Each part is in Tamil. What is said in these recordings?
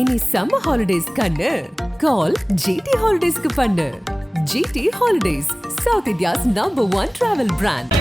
இனி சம்மர் ஹாலிடேஸ் கண்ணு. கால் ஜிடி ஹாலிடேஸ்க்கு பண்ணு. GT holidays south India's number one travel brand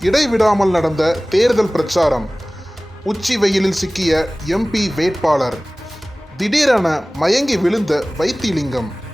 இடைவிடாமல் நடந்த தேர்தல் பிரச்சாரம். உச்சி வெயிலில் சிக்கிய எம்பி வேட்பாளர். திடீரென மயங்கி விழுந்த வைத்திலிங்கம்.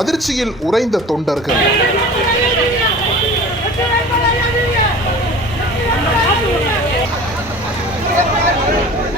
அதிர்ச்சியில் உறைந்த தொண்டர்கள்.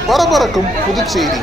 பரபரக்கும் புதுச்சேரி.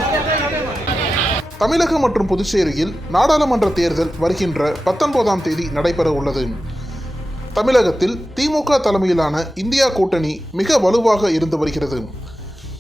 தமிழகம் மற்றும் புதுச்சேரியில் நாடாளுமன்ற தேர்தல் வருகின்ற பத்தொன்பதாம் தேதி நடைபெற உள்ளது. தமிழகத்தில் திமுக தலைமையிலான இந்தியா கூட்டணி மிக வலுவாக இருந்து வருகிறது.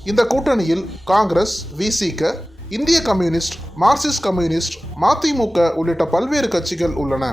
இந்த கூட்டணியில் காங்கிரஸ் விசிக இந்திய கம்யூனிஸ்ட் மார்க்சிஸ்ட் கம்யூனிஸ்ட் மதிமுக உள்ளிட்ட பல்வேறு கட்சிகள் உள்ளன.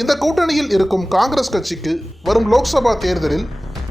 இந்த கூட்டணியில் இருக்கும் காங்கிரஸ் கட்சிக்கு வரும் லோக்சபா தேர்தலில்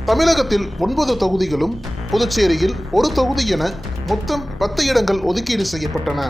தமிழகத்தில் ஒன்பது தொகுதிகளும் புதுச்சேரியில் ஒரு தொகுதி என மொத்தம் பத்து இடங்கள் ஒதுக்கீடு செய்யப்பட்டன.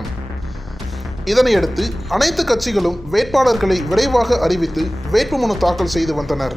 இதனையடுத்து அனைத்து கட்சிகளும் வேட்பாளர்களை விரைவாக அறிவித்து வேட்புமனு தாக்கல் செய்து வந்தனர்.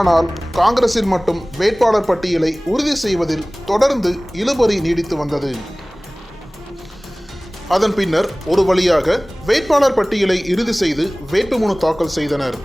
ஆனால் காங்கிரஸில் மட்டும் வேட்பாளர் பட்டியலை உறுதி செய்வதில் தொடர்ந்து இழுபறி நீடித்து வந்தது. அதன் பின்னர் ஒரு வழியாக வேட்பாளர் பட்டியலை இறுதி செய்து வேட்புமனு தாக்கல் செய்தனர்.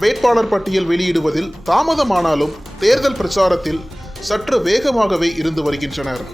வேட்பாளர் பட்டியல் வெளியிடுவதில் தாமதமானாலும் தேர்தல் பிரச்சாரத்தில் சற்று வேகமாகவே இருந்து வருகின்றனர்.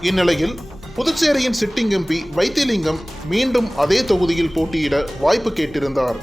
இந்நிலையில் புதுச்சேரியின் சிட்டிங் எம்பி வைத்திலிங்கம் மீண்டும் அதே தொகுதியில் போட்டியிட வாய்ப்பு கேட்டிருந்தார்.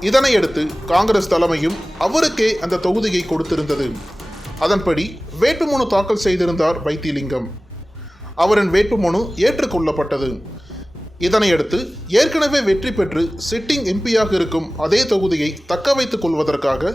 இதனையடுத்து காங்கிரஸ் தலைமையும் அவருக்கே அந்த தொகுதியை கொடுத்திருந்தது. அதன்படி வேட்புமனு தாக்கல் செய்திருந்தார் வைத்திலிங்கம். அவரின் வேட்புமனு ஏற்றுக்கொள்ளப்பட்டது. இதனையடுத்து ஏற்கனவே வெற்றி பெற்று சிட்டிங் எம்பியாக இருக்கும் அதே தொகுதியை தக்க வைத்துக் கொள்வதற்காக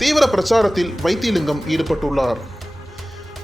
தீவிர பிரச்சாரத்தில் வைத்திலிங்கம் ஈடுபட்டுள்ளார்.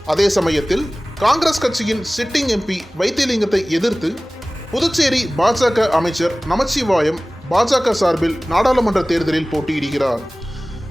அதே சமயத்தில் காங்கிரஸ் கட்சியின் சிட்டிங் எம்பி வைத்திலிங்கத்தை எதிர்த்து புதுச்சேரி பாஜக அமைச்சர் நமச்சிவாயம் பாஜக சார்பில் நாடாளுமன்ற தேர்தலில் போட்டியிடுகிறார்.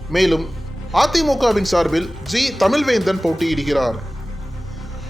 மேலும் அதிமுகவின் சார்பில் ஜி. தமிழ்வேந்தன் போட்டியிடுகிறார்.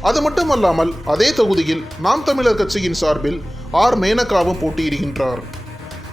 அது மட்டுமல்லாமல் அதே தொகுதியில் நாம் தமிழர் கட்சியின் சார்பில் ஆர். மேனகாவும் போட்டியிடுகின்றார்.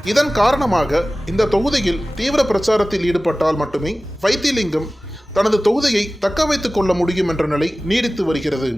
இதன் காரணமாக இந்த தொகுதியில் தீவிர பிரச்சாரத்தில் ஈடுபட்டால் மட்டுமே வைத்திலிங்கம் தனது தொகுதியை தக்க வைத்துக் கொள்ள முடியும் என்ற நிலை நீடித்து வருகிறது.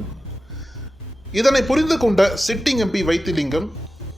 இதனை புரிந்து கொண்ட சிட்டிங் எம்பி வைத்திலிங்கம்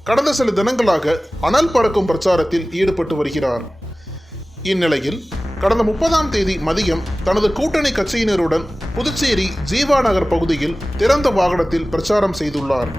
கடந்த சில தினங்களாக அனல் பறக்கும் பிரச்சாரத்தில் ஈடுபட்டு வருகிறார். இந்நிலையில் கடந்த முப்பதாம் தேதி மதியம் தனது கூட்டணி கட்சியினருடன் புதுச்சேரி ஜீவா நகர் பகுதியில் திறந்த வாகனத்தில் பிரச்சாரம் செய்துள்ளார்.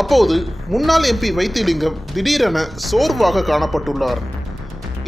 அப்போது முன்னாள் எம்பி வைத்திலிங்கம் திடீரென சோர்வாக காணப்பட்டுள்ளார்.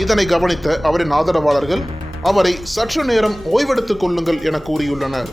இதனை கவனித்த அவரின் ஆதரவாளர்கள் அவரை சற்று நேரம் ஓய்வெடுத்துக் கொள்ளுங்கள் என கூறியுள்ளனர்.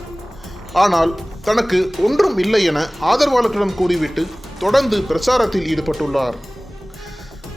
ஆனால் தனக்கு ஒன்றும் இல்லை என ஆதரவாளர்களிடம் கூறிவிட்டு தொடர்ந்து பிரச்சாரத்தில் ஈடுபட்டுள்ளார்.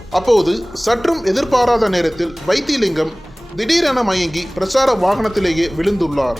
அப்போது சற்றும் எதிர்பாராத நேரத்தில் வைத்திலிங்கம் திடீரென மயங்கி பிரச்சார வாகனத்திலேயே விழுந்துள்ளார்.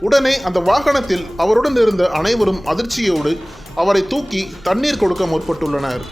உடனே அந்த வாகனத்தில் அவருடன் இருந்த அனைவரும் அதிர்ச்சியோடு அவரை தூக்கி தண்ணீர் கொடுக்க முற்பட்டுள்ளனர்.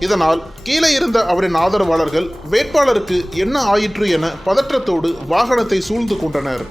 இதனால் கீழே இருந்த அவரின் ஆதரவாளர்கள் வேட்பாளருக்கு என்ன ஆயிற்று என பதற்றத்தோடு வாகனத்தை சூழ்ந்து கொண்டனர்.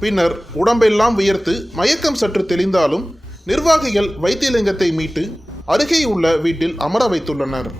பின்னர் உடம்பெல்லாம் உயர்த்து மயக்கம் சற்று தெளிந்தாலும் நிர்வாகிகள் வைத்தியலிங்கத்தை மீட்டு அருகே உள்ள வீட்டில் அமர வைத்துள்ளனர்.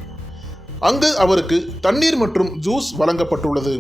அங்கு அவருக்கு தண்ணீர் மற்றும் ஜூஸ் வழங்கப்பட்டுள்ளது.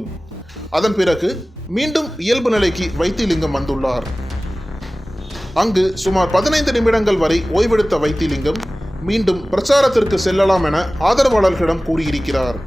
அதன் பிறகு மீண்டும் இயல்பு நிலைக்கு வைத்திலிங்கம் வந்துள்ளார். அங்கு சுமார் பதினைந்து நிமிடங்கள் வரை ஓய்வெடுத்த வைத்திலிங்கம் மீண்டும் பிரச்சாரத்திற்கு செல்லலாம் என ஆதரவாளர்களிடம் கூறியிருக்கிறார்.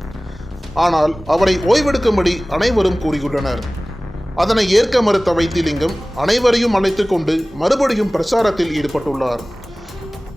ஆனால் அவரை ஓய்வெடுக்கும்படி அனைவரும் கூறியுள்ளனர். அதனை ஏற்க மறுத்த வைத்திலிங்கம் அனைவரையும் அழைத்து கொண்டு மறுபடியும் பிரச்சாரத்தில் ஈடுபட்டுள்ளார்.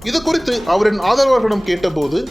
இது குறித்து அவரின் ஆதரவாளர்களிடம் கேட்டபோது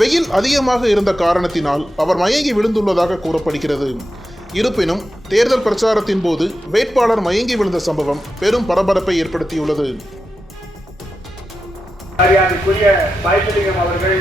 வெயில் அதிகமாக இருந்த காரணத்தினால் அவர் மயங்கி விழுந்துள்ளதாக கூறப்படுகிறது. இருப்பினும் தேர்தல் பிரச்சாரத்தின் போது வேட்பாளர் மயங்கி விழுந்த சம்பவம் பெரும் பரபரப்பை ஏற்படுத்தியுள்ளது. மரியாதைக்குரிய வைத்திலிங்கம் அவர்கள்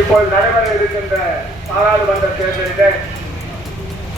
இப்போது நடைபெற இருக்கின்ற நாடாளுமன்ற தேர்தலிலே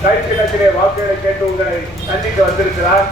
கைச்சின்னத்திலே வாக்குகளை கேட்டு உங்களை சந்திக்க வந்திருக்கிறார்.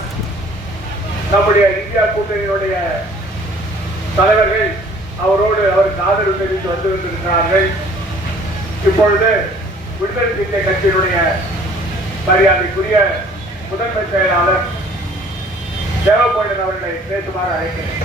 நம்முடைய இந்தியா கூட்டணியினுடைய தலைவர்கள் அவரோடு அவருக்கு ஆதரவு தெரிவித்து வந்து கொண்டிருக்கிறார்கள். இப்பொழுது விடுதலை சிறுத்தை கட்சியினுடைய மரியாதைக்குரிய முதன்மை செயலாளர் தேவபோயன் அவர்களை பேசுமாறு அழைக்கிறேன்.